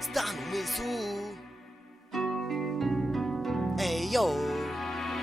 stanno mesù Ehi hey, yo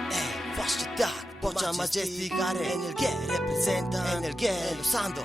Ehi fascia tac Poccia majesticare E nel che rappresenta E nel che lo santo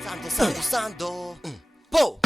Santo eh. santo santo mm. Po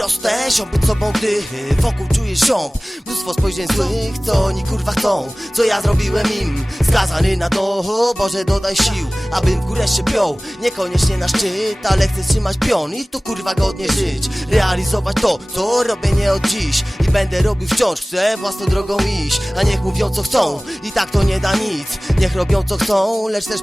Proste, być sobą gdy Wokół czujesz ziąb Mnóstwo spojrzeń złych, co oni kurwa chcą. Co ja zrobiłem im? Skazany na to, Boże dodaj sił Abym w górę się piął. Niekoniecznie na szczyt, ale chcę trzymać pion. I tu kurwa godnie żyć. Realizować to, co robię nie od dziś. I będę robił wciąż, chcę własną drogą iść A niech mówią co chcą. I tak to nie da nic. Niech robią co chcą, lecz też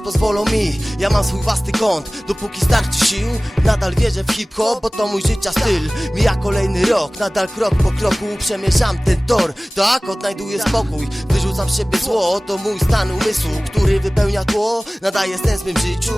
pozwolą mi. Ja mam swój własny kąt. Dopóki starczy sił Nadal wierzę w hip-hop, bo to mój życia styl. Mija kolejny rok, nadal krok po kroku Przemierzam ten tor, tak odnajduję spokój Wyrzucam z siebie zło, to mój stan umysłu Który wypełnia tło, nadaje sens mym życiu.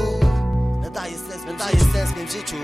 Nadaje sens, nadaje sens mym życiu.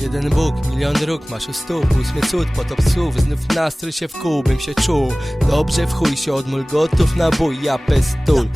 Jeden Bóg, milion róg masz u stóp. Ósmy cud, potop słów. Znów nastrój się w kół, bym się czuł. Dobrze w chuj się odmól gotów na bój. Ja pestul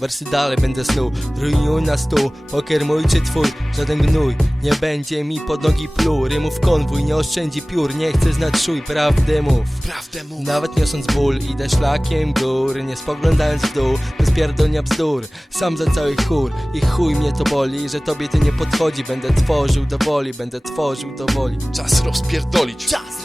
Wersy dalej będę snuł. Ruinuj na stół. Poker mój czy twój? Żaden gnój Nie będzie mi pod nogi pluł Rymów konwój Nie oszczędzi piór Nie chcę znać szuj Prawdę mów. Prawdę mów. Nawet niosąc ból, idę szlakiem gór Nie spoglądając w dół, bez pierdolnia bzdur. Sam za cały chór i chuj mnie to boli Że tobie to nie podchodzi, będę tworzył do woli Będę tworzył do woli. Czas rozpierdolić. Czas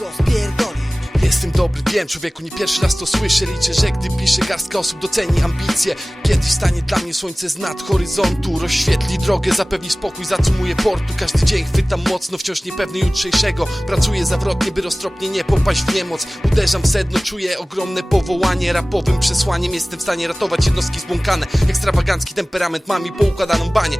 rozpierdolić Jestem dobry, wiem, człowieku, nie pierwszy raz to słyszę. Liczę, że gdy piszę, garstka osób doceni ambicje. Kiedyś stanie dla mnie słońce z nad horyzontu. Rozświetli drogę, zapewni spokój, zacumuje portu. Każdy dzień chwytam mocno, wciąż niepewny jutrzejszego. Pracuję zawrotnie, by roztropnie nie popaść w niemoc. Uderzam w sedno, czuję ogromne powołanie. Rapowym przesłaniem jestem w stanie ratować jednostki zbłąkane. Ekstrawagancki temperament mam i poukładaną banię.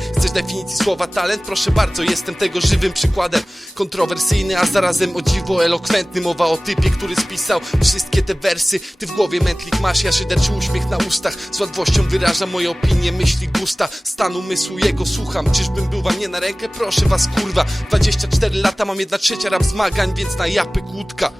Chcesz definicji słowa talent? Proszę bardzo, jestem tego żywym przykładem. Kontrowersyjny, a zarazem o dziwo elokwentny. Mowa o typie, który spisał wszystkie te wersy. Ty w głowie mętlik masz, ja szyderczy uśmiech na ustach. Z łatwością wyrażam moje opinie, myśli, gusta. Stan umysłu jego słucham. Czyżbym był wam nie na rękę? Proszę was kurwa. 24 lata, mam jedna trzecia rap zmagań Więc na japy kłódka